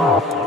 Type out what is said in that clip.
Oh.